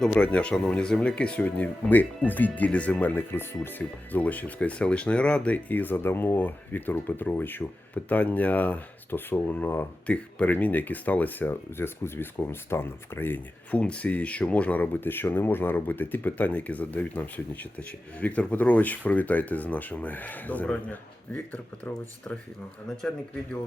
Доброго дня, шановні земляки. Сьогодні ми у відділі земельних ресурсів Золочівської селищної ради і задамо Віктору Петровичу питання стосовно тих перемін, які сталися в зв'язку з військовим станом в країні. Функції, що можна робити, що не можна робити. Ті питання, які задають нам сьогодні читачі. Віктор Петрович, привітайте з нашими Доброго дня. Віктор Петрович Трофімов, начальник відділу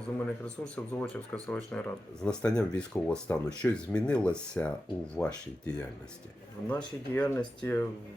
земельних ресурсів Золочівської селищної ради. З настанням військового стану щось змінилося у вашій діяльності? В нашій діяльності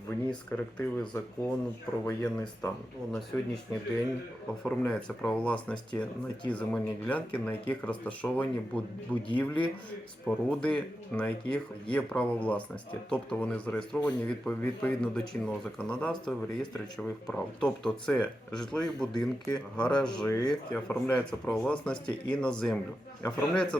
вніс корективи закон про воєнний стан. На сьогоднішній день оформляється право власності на ті земельні ділянки, на яких розташовані будівлі, споруди, на яких є право власності. Тобто вони зареєстровані відповідно до чинного законодавства в реєстрі речових прав. Тобто це житлові будинки, гаражі, і оформляється право власності і на землю. Оформляється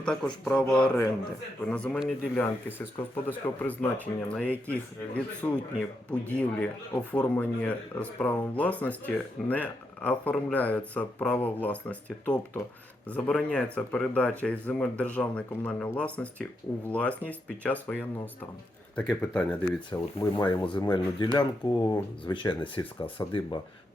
також право оренди на земельні ділянки сільськогосподарського призначення, на яких відсутні будівлі, оформлені з правом власності, не оформляються право власності. Тобто забороняється передача із земель державної комунальної власності у власність під час воєнного стану. Таке питання. Дивіться, от ми маємо земельну ділянку, звичайна сільська садиба.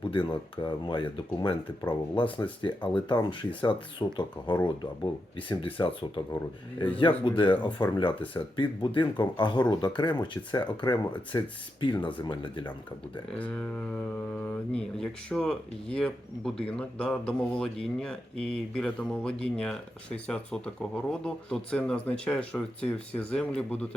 Будинок е, має документи право власності, але там 60 соток городу або 80 соток городу. Е, Як буде оформлятися під будинком, а город окремо, чи це окремо це спільна земельна ділянка буде? Е, ні, якщо є будинок, да, домоволодіння, і біля домоволодіння 60 соток огороду, то це не означає, що ці всі землі будуть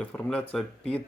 оформлятися під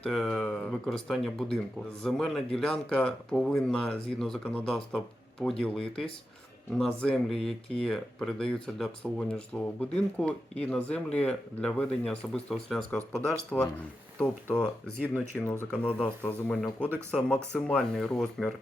використання будинку. Земельна ділянка повинна згідно законодавства поділитись. На землі, які передаються для обслуговування житлового будинку, і на землі для ведення особистого селянського господарства, Мгм. Тобто, згідно чинного законодавства земельного кодексу, максимальний розмір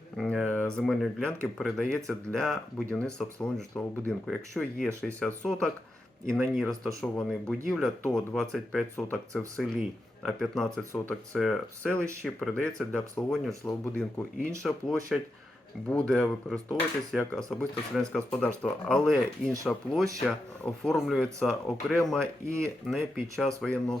е, земельної ділянки передається для будівництва обслуговування житлового будинку. Якщо є 60 соток і на ній розташована будівля, то 25 соток це в селі, а 15 соток це в селищі, передається для обслуговування житлового будинку. Інша площадь буде використовуватись як особисте селянське господарство, але інша площа оформлюється окремо і не під час воєнного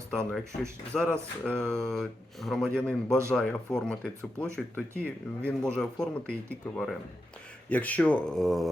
стану. Якщо зараз е, громадянин бажає оформити цю площу, тоді він може оформити її тільки в оренду. Якщо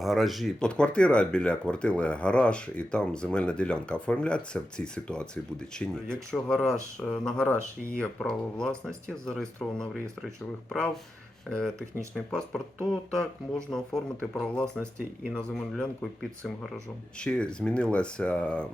е, гаражі, от квартира біля квартири гараж, і там земельна ділянка оформляться в цій ситуації буде чи ні? Якщо гараж е, на гараж є право власності, зареєстровано в реєстрі речових прав. Е, Технічний паспорт, то так можна оформити право власності і на земельну ділянку під цим гаражом. Чи змінилася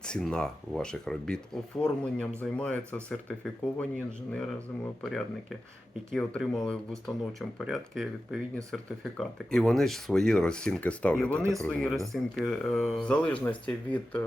ціна ваших робіт? Оформленням займаються сертифіковані інженери-землепорядники, які отримали в установчому порядку відповідні сертифікати. І вони ж свої розцінки ставлять. І вони так свої розцінки е, в залежності від е,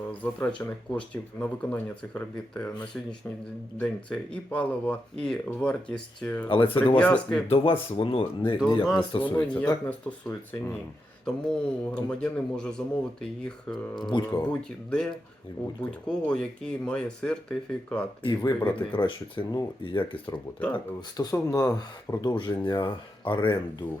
затрачених коштів на виконання цих робіт е, на сьогоднішній день це і паливо, і вартість Але це до вас до вас воно не До ніяк не нас воно стосується, ніяк так? не стосується, ні. Мгм. Тому громадянин може замовити їх е, Будь-кого. будь-де у будь-кого. який має сертифікат. І вибрати кращу ціну і якість роботи. Так. Стосовно продовження оренду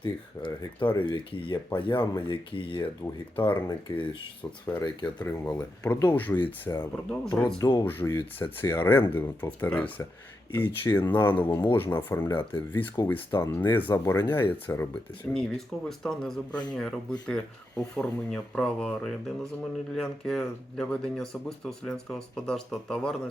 тих е, гектарів, які є паями, які є двохгектарники, соцсфери, які отримували, продовжується, Продовжується. продовжуються ці оренди, повторився. І чи наново можна оформляти військовий стан не забороняє це робити? сьогодні? Ні, військовий стан не забороняє робити оформлення права оренди на земельні ділянки для ведення особистого селянського господарства. Товарне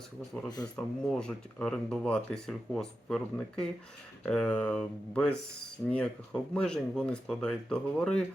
сільгоспвиробництво можуть орендувати сільхозвиробники е, без ніяких обмежень. Вони складають договори,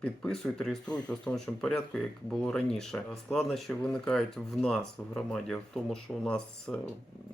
підписують, реєструють в установчому порядку, як було раніше. Складнощі виникають в нас в громаді, в тому, що у нас е,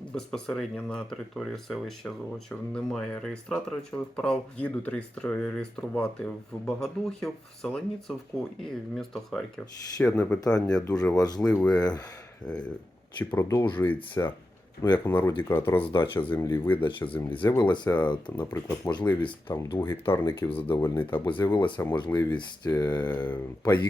безпосередньо на території селища Золочів немає реєстратора речових прав. Їдуть реєструвати в Багадухів, в Солоніцевку і в місто Харків. Ще одне питання дуже важливе. Е, Чи продовжується, ну як у народі кажуть, роздача землі, видача землі? З'явилася, наприклад, можливість там двох гектарників задовольнити, або з'явилася можливість е, паї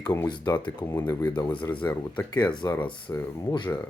комусь дати, кому не видали з резерву. Таке зараз е, може е,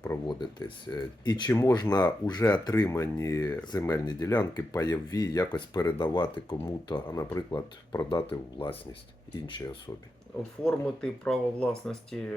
проводитись? І чи можна уже отримані земельні ділянки паєві якось передавати кому-то, а наприклад, продати власність іншій особі? оформити право власності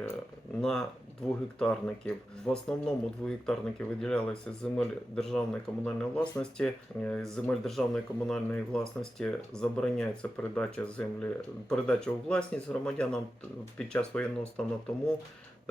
на двогектарників. В основному двогектарники виділялися з земель державної комунальної власності. Е, земель державної комунальної власності забороняється передача землі, передача у власність громадянам під час воєнного стану. Тому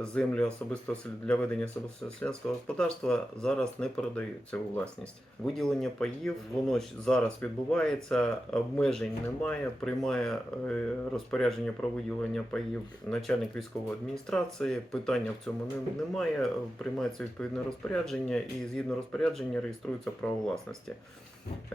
землі особисто для ведення особистого селянського господарства зараз не передаються у власність. Виділення паїв воно зараз відбувається, обмежень немає. Приймає е, розпорядження про виділення паїв начальник військової адміністрації. Питання в цьому немає. Приймається відповідне розпорядження, і згідно розпорядження реєструється право власності.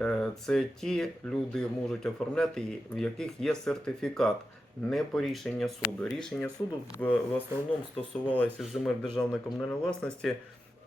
Е, Це ті люди можуть оформляти, в яких є сертифікат. Не по рішення суду. Рішення суду в, в основному стосувалося земель державної комунальної власності.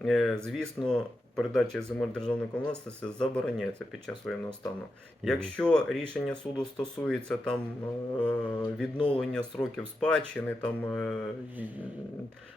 Е, Звісно, передача земель державної комунальної власності забороняється під час воєнного стану. Якщо рішення суду стосується там е, відновлення сроків спадщини, там е,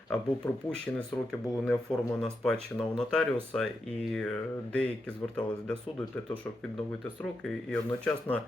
або пропущені сроки було не оформлена спадщина у нотаріуса, і деякі звертались до суду для того, щоб відновити сроки, і одночасно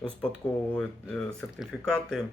успадковували е, сертифікати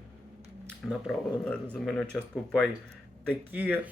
на право на земельну частку пай. Такі е,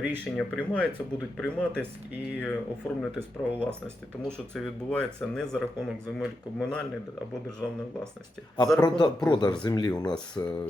рішення приймаються, будуть прийматись і оформлюватись право власності, тому що це відбувається не за рахунок земель комунальної або державної власності. А За прода- рахунок продаж землі у нас е,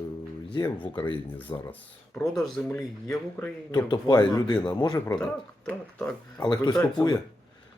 є в Україні зараз? продаж землі є в Україні. Тобто вона- пай людина може продати? Так, так, так. Але хтось купує?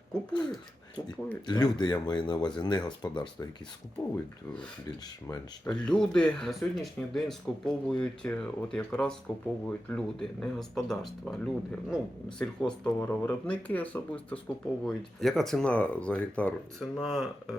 Купують, купують. так. Люди, я маю на увазі, не господарства, якісь скуповують е, більш-менш. Люди на сьогоднішній день скуповують, е, от якраз скуповують люди, не господарства. Люди, ну сільхозтоваровиробники особисто скуповують. Яка ціна за гектар? Ціна е,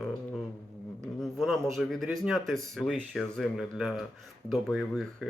ну, вона може відрізнятись ближче землі для до бойових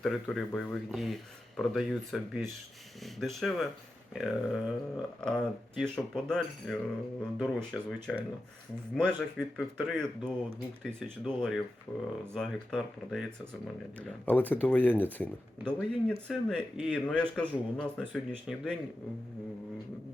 територій бойових дій продаються більш дешеве. Е, А ті, що подаль, е, дорожче, звичайно. В межах від півтори до двох тисяч доларів е, за гектар продається земельна ділянка. Але це довоєнні ціни. Довоєнні ціни, і ну я ж кажу, у нас на сьогоднішній день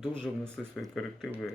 дуже внесли свої корективи е,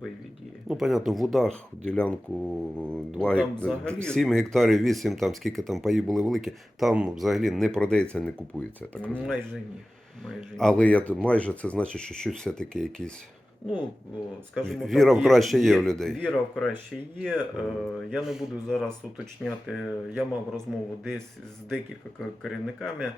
бойові дії. Ну, понятно, в водах ділянку 2 там взагалі- 7 гектарів, 8, там скільки там паї були великі, там взагалі не продається, не купується. Так. Майже ні. Майже. Але я майже це значить, що щось все-таки якісь. Ну, о, скажімо так, Віра в краще є у людей. Віра в краще є. Е, Я не буду зараз уточняти. Я мав розмову десь з декількома керівниками.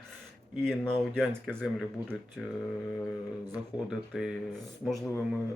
І на Аудянські землі будуть е, заходити з можливими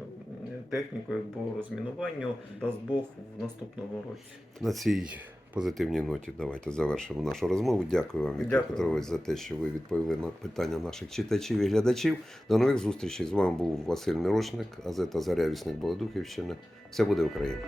е, технікою по розмінуванню, дасть Бог в наступному році. На цій позитивній ноті давайте завершимо нашу розмову. Дякую вам, Віктор Дякую. Петрович, за те, що ви відповіли на питання наших читачів і глядачів. До нових зустрічей. З вами був Василь Мірошник, газета Заря Вісник Богодухівщини. Все буде Україна.